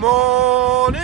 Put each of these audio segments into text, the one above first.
morning.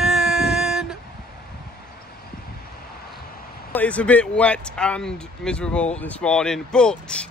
It's a bit wet and miserable this morning, but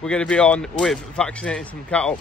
we're going to be on with vaccinating some cattle.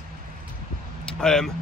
Um,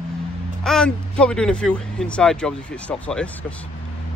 and probably doing a few inside jobs if it stops like this, because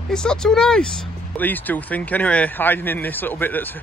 it's not too nice. What these two think anyway, hiding in this little bit that's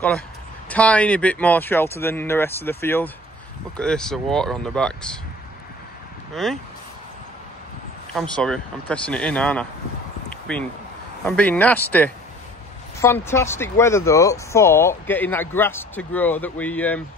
got a tiny bit more shelter than the rest of the field. Look at this, the water on the backs. Right? I'm sorry, I'm pressing it in, aren't I? Being, I'm being nasty. Fantastic weather though for getting that grass to grow that we um,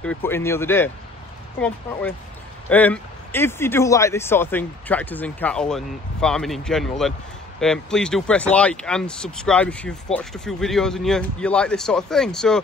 that we put in the other day. Come on, that way. Um, if you do like this sort of thing, tractors and cattle and farming in general, then um, please do press like and subscribe if you've watched a few videos and you, you like this sort of thing. So,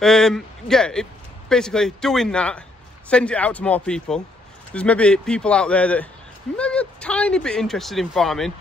um, yeah, it, basically doing that sends it out to more people. There's maybe people out there that maybe a tiny bit interested in farming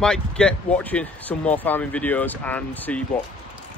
might get watching some more farming videos and see what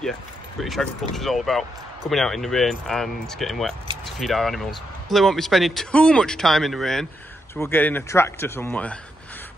yeah British agriculture is all about coming out in the rain and getting wet to feed our animals. They won't be spending too much time in the rain so we'll get in a tractor somewhere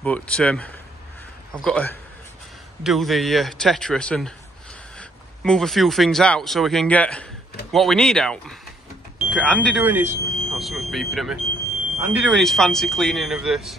but um, I've got to do the uh, Tetris and move a few things out so we can get what we need out. Andy doing his... Oh, someone's beeping at me. Andy doing his fancy cleaning of this.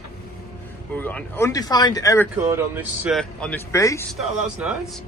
We've got an undefined error code on this uh, on this base. Oh, that's nice.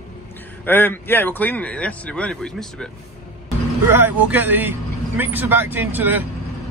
Um, yeah, we are cleaning it yesterday, weren't it? But he's missed a bit. Right, we'll get the mixer back into the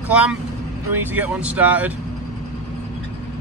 clamp. We need to get one started.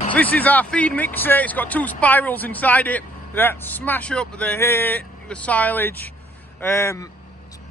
So this is our feed mixer. It's got two spirals inside it that smash up the hay, the silage, um,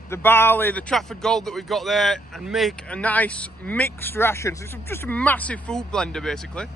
the barley, the Trafford Gold that we've got there and make a nice mixed ration. So it's just a massive food blender basically.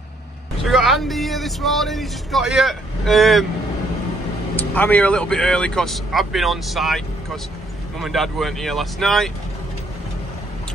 So we got Andy here this morning, he's just got here. Um, I'm here a little bit early because I've been on site because mum and dad weren't here last night.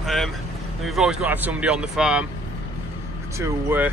Um, we've always got to have somebody on the farm to uh,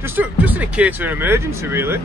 just to, just in a case of an emergency really.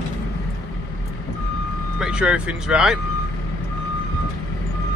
Make sure everything's right.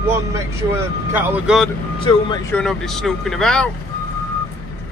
One, make sure the cattle are good. Two, make sure nobody's snooping about.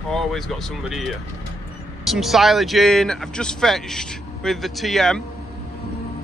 Always got somebody here. Some silage in. I've just fetched with the TM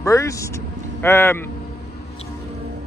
Boost. Um,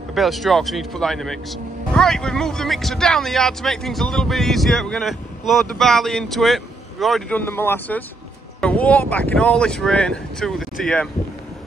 a bit of straw, so we need to put that in the mix. Right, we've moved the mixer down the yard to make things a little bit easier. We're gonna load the barley into it. We've already done the molasses. I walk back in all this rain to the TM,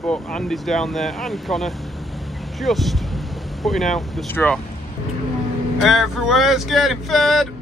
but Andy's down there and Connor just putting out the straw. Everywhere's getting fed.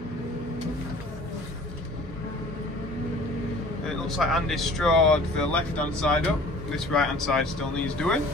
It looks like Andy's strawed the left hand side up. This right hand side still needs doing.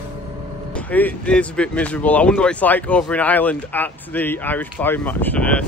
It is a bit miserable. I wonder what it's like over in Ireland at the Irish ploughing match today.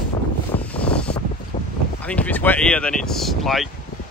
I think if it's wet here then it's like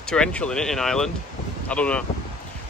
torrential in it in Ireland. I don't know.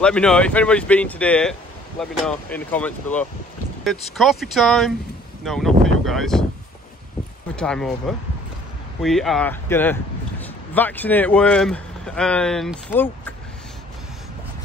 Let me know if anybody's been today. Let me know in the comments below. It's coffee time. No, not for you guys. Coffee time over. We are gonna vaccinate worm and fluke.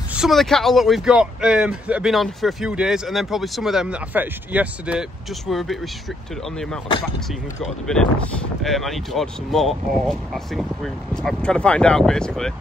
Some of the cattle that we've got um, that have been on for a few days, and then probably some of them that I fetched yesterday just were a bit restricted on the amount of vaccine we've got at the minute. Um, I need to order some more, or I think we. I'm trying to find out basically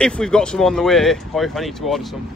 if we've got some on the way, or if I need to order some.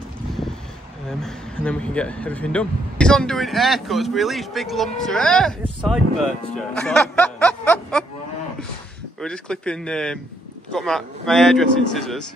Um, and then we can get everything done. He's on doing haircuts, but he leaves big lumps of hair. It's sideburns, Joe. Sideburns. We're just clipping, um, got my, my hairdressing scissors.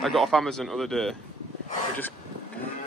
I got off Amazon the other day. We just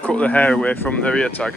cut the hair away from the ear tag.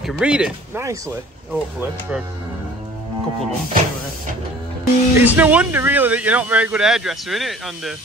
You can read it nicely, hopefully, for a couple of months anyway. It's no wonder really that you're not very good hairdresser, isn't it, Andy?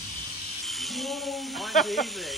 Mine's easy.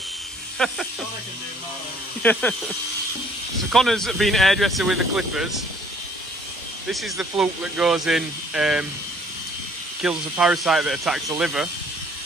Connor can do mine. So Connor's been hairdresser with the clippers. This is the fluke that goes in, um, kills a parasite that attacks the liver.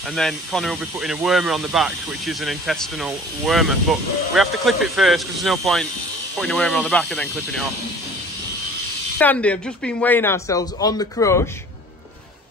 And then Connor will be putting a wormer on the back, which is an intestinal wormer. But we have to clip it first because there's no point putting a wormer on the back and then clipping it off. Andy, I've just been weighing ourselves on the crush.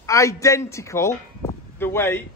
Identical, the weight,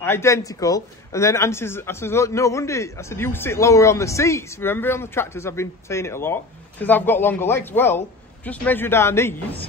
identical. And then Andy says, I said, no wonder, I said, you sit lower on the seats. Remember on the tractors, I've been saying it a lot, because I've got longer legs. Well, just measured our knees.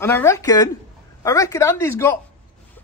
And I reckon, I reckon Andy's got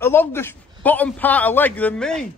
a longer bottom part of leg than me.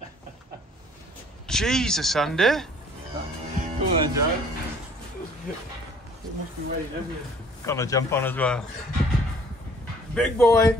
Jesus, Andy. Come on then, Joe. It must be raining everywhere. Gonna jump on as well. Big boy.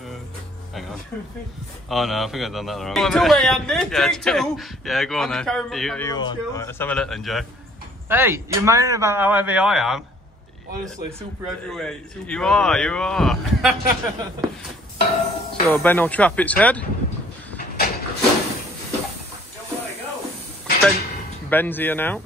Uh, hang on. Oh no, I think I've done that the wrong Take two away, Andy. Yeah, Take two. yeah, go on Andy then. Carey You, McMahon you on on. Right, let's have a look then, Joe. Hey, you're moaning about how heavy I am. Honestly, super heavyweight. Super You are, you are. So Ben will trap its head. Ben, Ben's here now.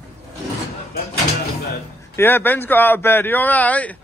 Yeah, Ben's got out of bed. You? Yeah,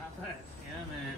man.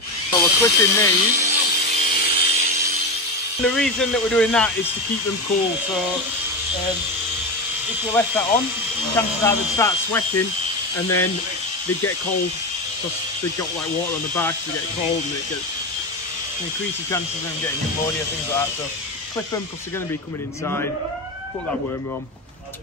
So we're clipping these. The reason that we're doing that is to keep them cool. So um, if you left that on, chances are they'd start sweating and then they'd get cold because they've got like water on the back, so they get cold and it gets increases chances of them getting pneumonia, things like that. So clip them because they're going to be coming inside. Put that wormer on.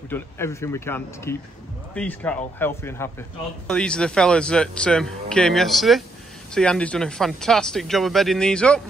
We've done everything we can to keep these cattle healthy and happy. These are the fellas that um, came yesterday. See, Andy's done a fantastic job of bedding these up.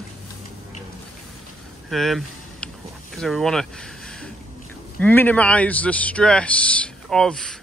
Because we want to minimise the stress of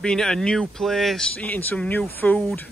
being at a new place, eating some new food.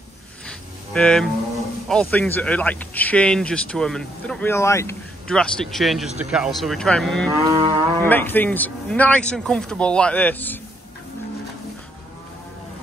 Um, all things that are like changes to them, and they don't really like drastic changes to cattle. So we try and make things nice and comfortable like this,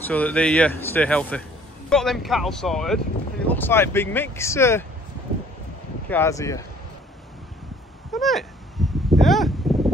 so that they uh, stay healthy. Got them cattle sorted, and it looks like big Mick's uh, cars here, doesn't it? Yeah.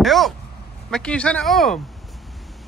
Hey up, making you send it home.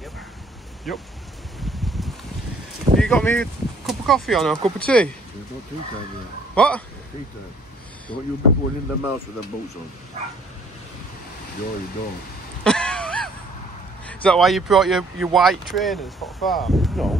Yep. Yep. You got me a cup of coffee on or a cup of tea? No tea time yet. What? Tea time. Don't you be going in the mouse with them boots on. No, you don't. Is that why you brought your, your white trainers for the farm? No.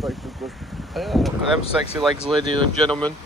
Like because yeah, Them sexy legs, ladies and gentlemen.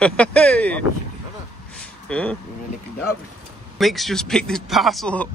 hey! Yeah. you're licking dog. Mick's just picked this parcel up.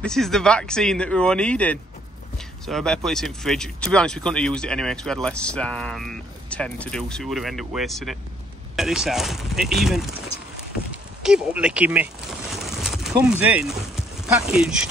This is the vaccine that we were needing. So I better put this in fridge. To be honest, we couldn't have used it anyway because we had less than 10 to do, so we would have ended up wasting it. Get this out. It even. Give up licking me. Comes in, packaged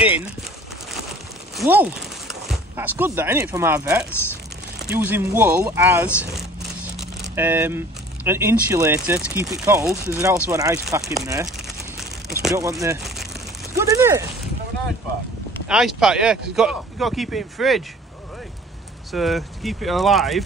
in wool. That's good, that, isn't it, from our vets? Using wool as um, an insulator to keep it cold. There's also an ice pack in there. Because we don't want the. It's good, isn't it? Have an ice bath. Ice pack, yeah, because you've got, you've got to keep it in fridge. To keep it alive,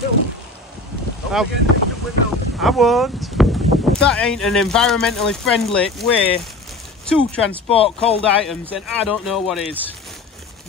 milk. I won't. That ain't an environmentally friendly way to transport cold items, and I don't know what is.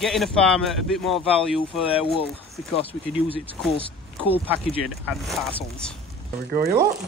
Getting a farmer a bit more value for their wool because we could use it to cool, cool packaging and parcels. There we go, you lot.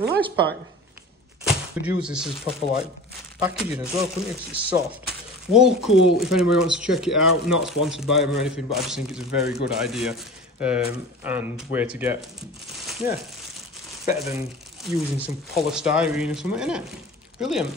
A nice pack. Could use this as proper like packaging as well, couldn't you? 'Cause it's soft. Woolcool. If anybody wants to check it out, not sponsored by them or anything, but I just think it's a very good idea um, and way to get yeah better than using some polystyrene or something in it. Brilliant.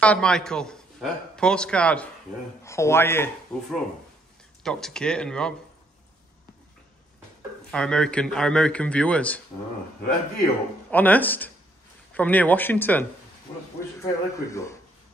Card, Michael. Huh? Postcard. Yeah. Hawaii. Who from? Dr. Kate and Rob. Our American, our American viewers. Ah, radio. Honest. From near Washington. What's, where's your favourite liquid go?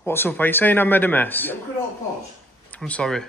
What's up? Are you saying I made a mess? Yeah, look at all pots. I'm sorry.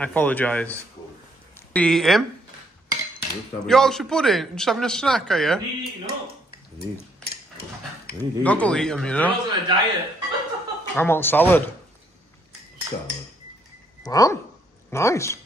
I apologise. Eat him. Just You a- also pudding? Just having a snack, are you? You eating up? I need. I need Dog will eat them, you know. on a diet. I'm on salad. Salad. Mom, nice.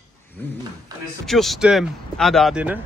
Just um, had our dinner,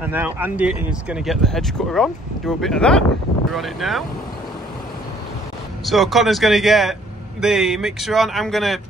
and now Andy is going to get the hedge cutter on, do a bit of that. We're on it now. So Connor's going to get the mixer on. I'm going to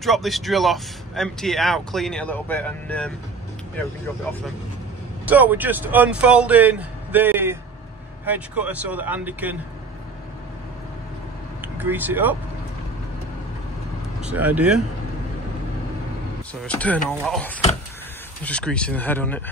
drop this drill off, empty it out, clean it a little bit, and um, yeah, we can drop it off then. So we're just unfolding the hedge cutter so that Andy can grease it up. That's the idea. So let's turn all that off. I'm just greasing the head on it.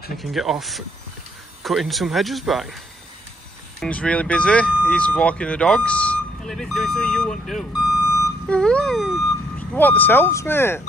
And you can get off cutting some hedges back. He's really busy. He's walking the dogs. Well, doing something you wouldn't do. Woohoo! Walk themselves, mate.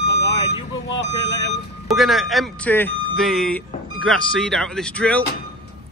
Alright, you go walk it. We're going to empty the grass seed out of this drill.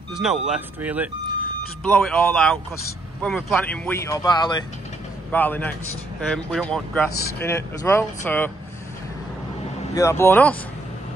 There's no left really. just blow it all out because when we're planting wheat or barley, barley next, um, we don't want grass in it as well. So get that blown off.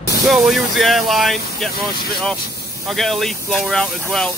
So we'll use the airline, get most of it off. I'll get a leaf blower out as well,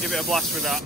give it a blast with that.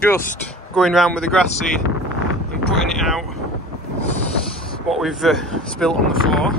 Just going around with the grass seed and putting it out what we've uh, spilt on the floor.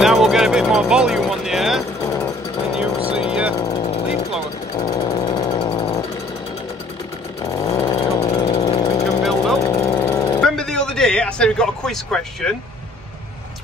Now we'll get a bit more volume on the air and use the uh, leaf blower. We can build up. Remember the other day I said we got a quiz question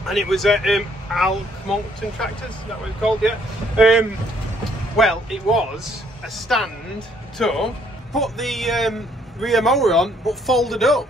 and it was at um, Al Moulton Tractors, is that what it's called, yeah? Um, well, it was stand to put the um, rear mower on, but folded up.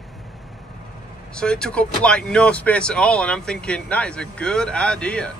So it took up like no space at all, and I'm thinking that is a good idea.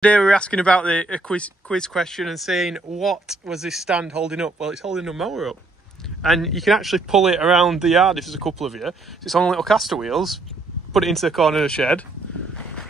Today we're asking about the quiz quiz question and saying what was this stand holding up? Well, it's holding a mower up, and you can actually pull it around the yard if there's a couple of you. So it's on little caster wheels. Put it into the corner of the shed.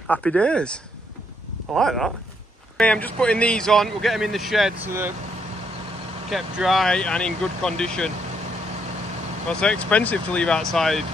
Happy days. I like that. I'm just putting these on. We'll get them in the shed so they're kept dry and in good condition. Well, they're expensive to leave outside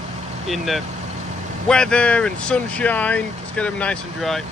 in the weather and sunshine. Let's get them nice and dry.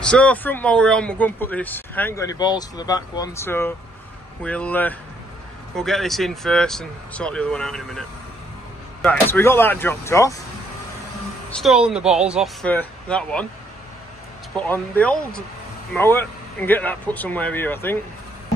So front mower on, we're going to put this. I ain't got any balls for the back one, so we'll uh, we'll get this in first and sort the other one out in a minute. Right, so we got that dropped off. Stolen the balls off uh, that one to put on the old mower and get that put somewhere here, I think.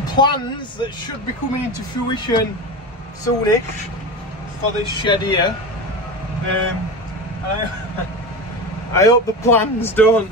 Plans that should be coming into fruition soonish for this shed here. Um, I, I hope the plans don't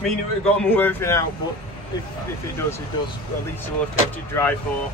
mean it we've got move everything out, but if, if it does, it does. At least we'll have kept it dry for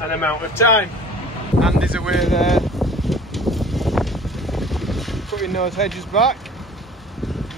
an amount of time. Andy's away there, putting those hedges back.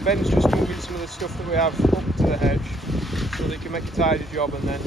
Ben's just moving some of the stuff that we have up to the hedge so they can make a tidy job and then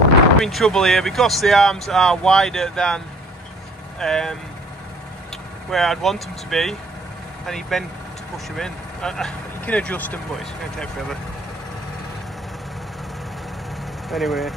I'm in trouble here because the arms are wider than um, where I'd want them to be I need Ben to push them in. Uh, you can adjust them but it's going to take forever. Anyway,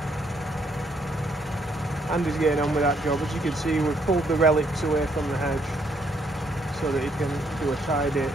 Andy's getting on with that job. As you can see we've pulled the relics away from the hedge so that he can do a tidy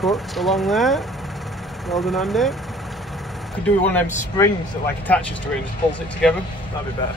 cut along there. Well done Andy. Could do one of them springs that like attaches to it and just pulls it together. That'd be better.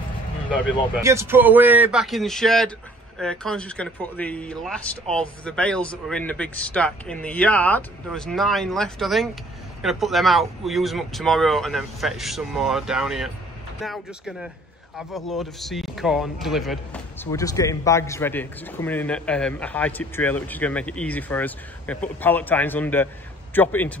Mm, that'd be a lot better. Gets put away back in the shed. Uh, Colin's just going to put the last of the bales that were in the big stack in the yard. There was nine left, I think. Going to put them out. We'll use them up tomorrow and then fetch some more down here. Now just going to have a load of seed corn delivered. So we're just getting bags ready because it's coming in a, um, a high tip trailer, which is going to make it easy for us. We're going to put the pallet tines under, drop it into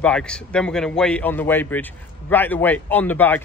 bags. Then we're going to weigh it on the weigh bridge, write the weight on the bag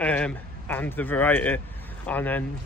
um, and the variety, and then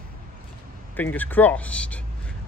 fingers crossed,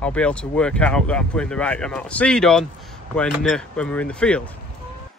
I'll be able to work out that I'm putting the right amount of seed on when uh, when we're in the field.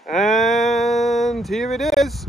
And here it is.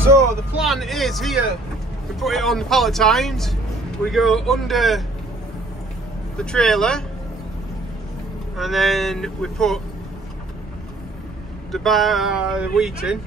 So the plan is here we put it on the pallet tines. We go under the trailer, and then we put the, bar, the wheat in,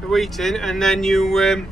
the wheat in, and then you um,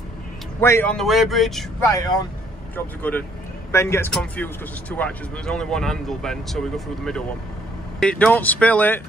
wait on the weighbridge, right on. Jobs are good. At. Ben gets confused because there's two arches, but there's only one handle, Ben, so we go through the middle one. It, don't spill it.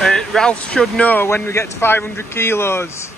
Uh, Ralph should know when we get to 500 kilos.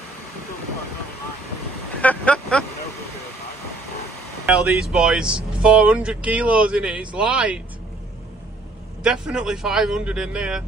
Tell these boys, 400 kilos in it, it's light. Definitely 500 in there.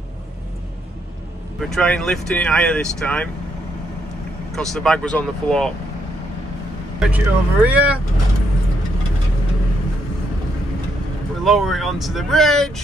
We're trying lifting it higher this time because the bag was on the floor. Fetch it over here. We lower it onto the bridge.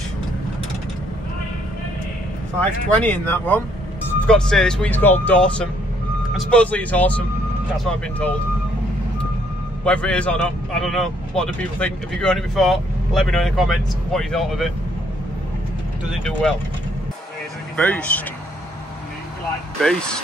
520 in that one. I forgot to say this week's called Dawsum. And supposedly it's awesome. That's what I've been told. Whether it is or not, I don't know. What do people think? Have you gone it before? Let me know in the comments what you thought of it. Does it do well? Beast. Beast.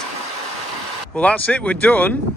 Well that's it, we're done.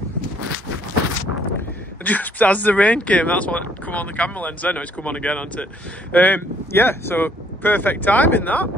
Just as the rain came, that's what come on the camera lens. I know it's come on again, hasn't it? Um, yeah, so perfect timing that.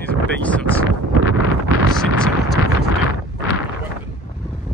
He's a beast. That's.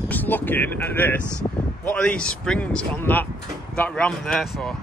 Just looking at this, what are these springs on that that ram there for?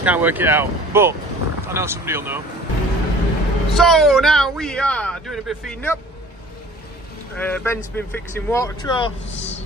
Can't work it out, but I know somebody will know. So now we are doing a bit of feeding up. Uh, Ben's been fixing water troughs.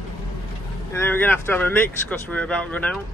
And then we're going to have to have a mix because we're about to run out.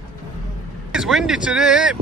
It's windy today.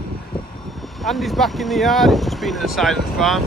Andy's back in the yard. He's just been at the side of the farm.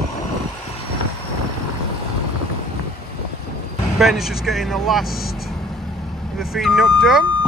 Ben's just getting the last of the feeding up done.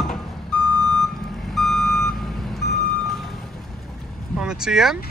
The TM.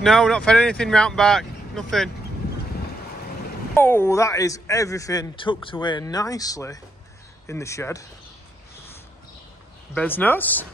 No, not fed anything round back. Nothing. Oh, that is everything tucked away nicely in the shed. Besnos.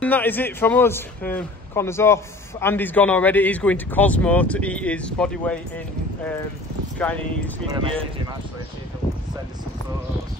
And that is it from us. Um, Connor's off. Andy's gone already. He's going to Cosmo to eat his body weight in um, Chinese, I'm gonna message him actually, if he'll send us some photos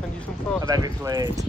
Send you some photos. of every plate.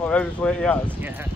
Oh, every plate he has. Yeah.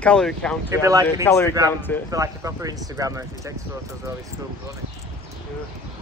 Calorie counter. It'd be like Andy, an calorie Instagram, counter. it'd be like a proper Instagrammer if he takes photos of all his food, won't he?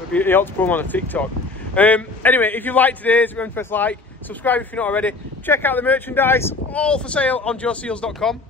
Maybe he ought to put them on a TikTok. Um, anyway, if you liked today's, remember to press like, subscribe if you're not already. Check out the merchandise, all for sale on joeseels.com.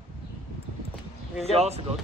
It's also good.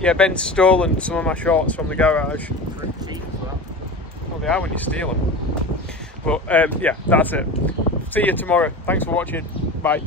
Yeah, Ben's stolen some of my shorts from the garage. For cheap as well. Well, they are when you steal them. But um, yeah, that's it. See you tomorrow. Thanks for watching. Bye.